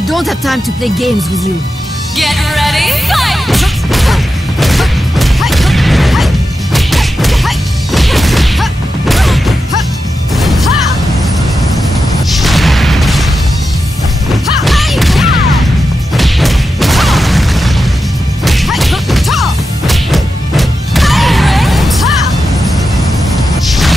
don't have time to play games with you. Get ready, fight!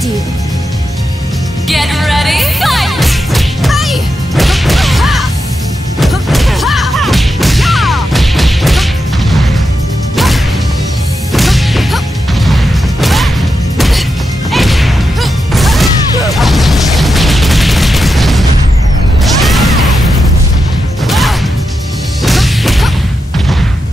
Get ready,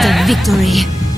taste of victory.